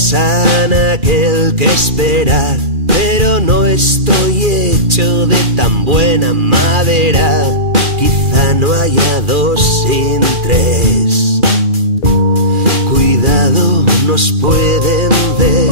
el que esperar, pero no estoy hecho de tan buena madera. Quizá no haya dos sin tres. Cuidado, nos pueden ver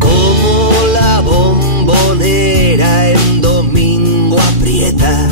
como la bombonera en domingo aprieta.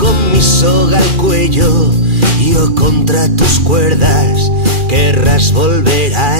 Con mi soga al cuello, yo contra tus cuerdas. Querrás volver a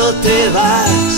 Vienes o te vas.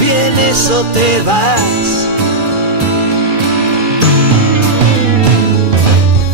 Vienes o te vas.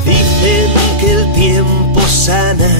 Dicen que el tiempo sana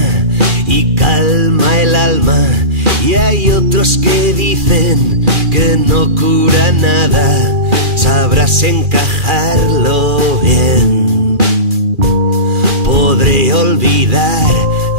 y calma el alma. Y hay otros que dicen que no cura nada. Sabrás encajarlo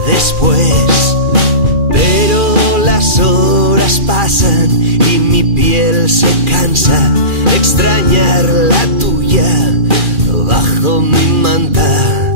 después. Pero las horas pasan y mi piel se cansa extrañar la tuya bajo mi manta.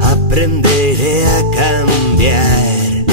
Aprenderé a cambiar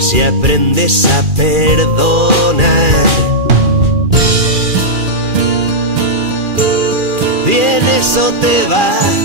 si aprendes a perdonar. Vienes o te vas.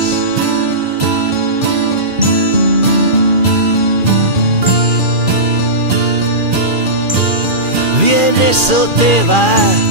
Vienes o te vas.